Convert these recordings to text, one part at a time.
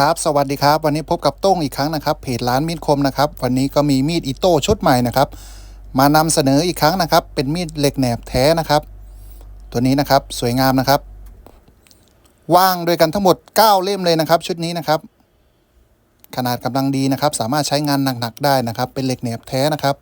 ครับ สวัสดีครับ วันนี้พบกับโต้งอีกครั้งนะครับ เพจร้านมีดคมนะครับ วันนี้ก็มีมีดอิโต้ชุดใหม่นะครับ มานำเสนออีกครั้งนะครับ เป็นมีดเหล็กแหนบแท้นะครับ ตัวนี้นะครับสวยงามนะครับ ว่างด้วยกันทั้งหมด 9 เล่มเลยนะครับ ชุดนี้นะครับ ขนาดกำลังดีนะครับ สามารถใช้งานหนักๆได้นะครับ เป็นเหล็กแหนบแท้นะครับ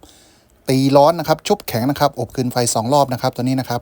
ตีร้อนนะครับ ชุบแข็งนะครับ อบคืนไฟสองรอบนะครับ ตัวนี้นะครับ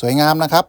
สวยงามนะครับ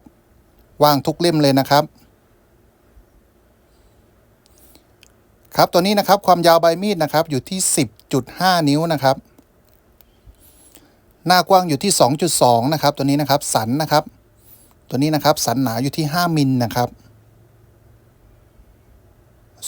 ว่างทุกเล่มเลยนะครับ ครับตัวนี้นะครับความยาวใบมีดนะครับอยู่ที่ 10.5 นิ้วนะครับ หน้ากว้างอยู่ที่ 2.2 นะครับ ตัวนี้นะครับสันนะครับ ตัวนี้นะครับสันหนาอยู่ที่ 5มิลนะครับ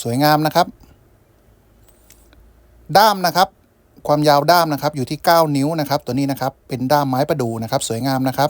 สวยงามนะครับ ด้ามนะครับ ความยาวด้ามนะครับอยู่ที่ 9 นิ้วนะครับ ตัวนี้นะครับเป็นด้ามไม้ประดูนะครับ สวยงามนะครับ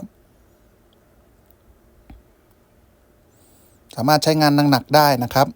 สามารถใช้งานหนักๆได้นะครับ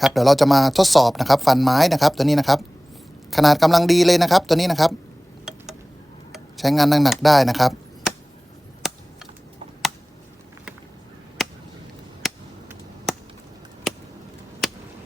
ครับเดี๋ยวเราจะมาทดสอบนะครับฟันไม้นะครับตัวนี้นะครับ ขนาดกำลังดีเลยนะครับ ตัวนี้นะครับ ใช้งานหนักๆได้นะครับ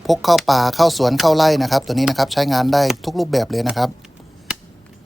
พกเข้าป่าเข้าสวนเข้าไร่นะครับ ตัวนี้นะครับใช้งานได้ทุกรูปแบบเลยนะครับ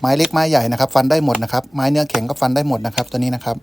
ไม้เล็กไม้ใหญ่นะครับ ฟันได้หมดนะครับ ไม้เนื้อแข็งก็ฟันได้หมดนะครับ ตัวนี้นะครับ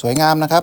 สวยงามนะครับ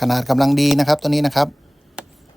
ขนาดกำลังดีนะครับตัวนี้นะครับ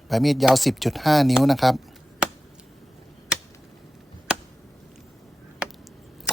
ใบมีดยาว 10.5 นิ้วนะครับ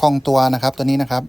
คล่องตัวนะครับตัวนี้นะครับ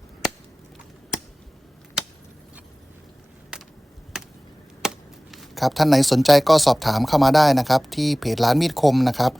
ครับท่านไหนสนใจก็สอบถามเข้ามาได้นะครับ ที่เพจร้านมีดคมนะครับ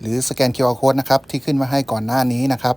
หรือสแกน QR Code นะครับที่ขึ้นมาให้ก่อนหน้านี้นะครับ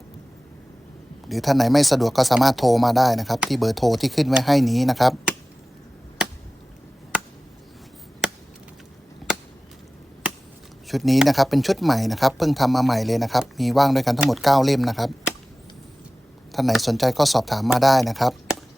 หรือท่านไหนไม่สะดวกก็สามารถโทรมาได้นะครับ ที่เบอร์โทรที่ขึ้นไว้ให้นี้นะครับ ชุดนี้นะครับเป็นชุดใหม่นะครับ เพิ่งทำมาใหม่เลยนะครับ มีว่างด้วยกันทั้งหมด 9 เล่มนะครับท่านไหนสนใจก็สอบถามมาได้นะครับ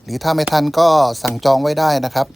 หรือถ้าไม่ทันก็สั่งจองไว้ได้นะครับ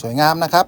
สวยงามนะครับ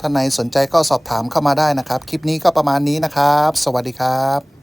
ท่านไหนสนใจก็สอบถามเข้ามาได้นะครับ คลิปนี้ก็ประมาณนี้นะครับ สวัสดีครับ